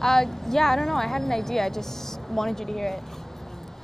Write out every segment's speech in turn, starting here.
Uh, yeah, I don't know. I had an idea. I just wanted you to hear it.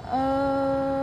Uh...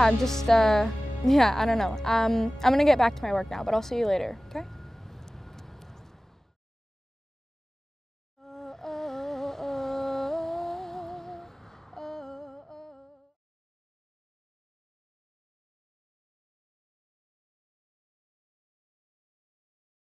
Yeah, I'm just, uh, yeah, I don't know. Um, I'm gonna get back to my work now, but I'll see you later, okay?